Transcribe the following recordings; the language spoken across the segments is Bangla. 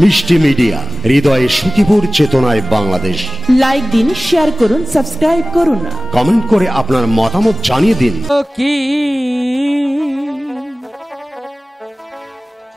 মিষ্টি মিডিয়া হৃদয়ে সুখীপুর চেতনায় বাংলাদেশ। লাইক দিন শেয়ার করুন সাবস্ক্রাইব করুন কমেন্ট করে আপনার মতামত জানিয়ে দিন। কি?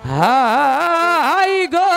হাই গো!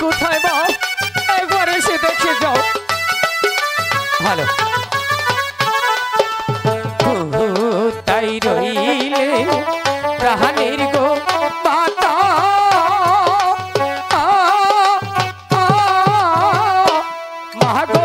কোথায় মা একবার এসে দেখে যাও। ভালো। তাই রইলে প্রাণের গো মাতা। মাগো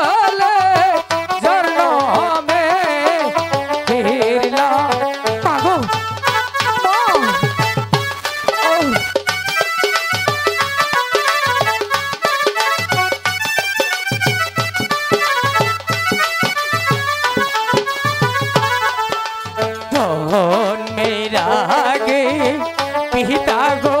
পিতা গো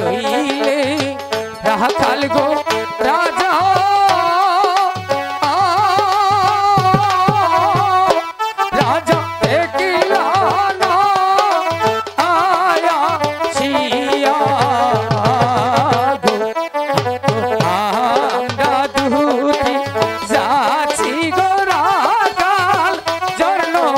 রইলে রাখাল গো।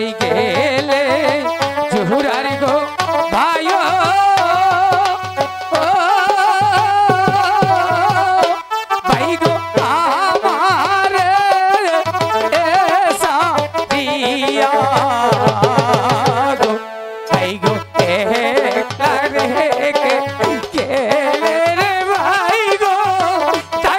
ಗೆ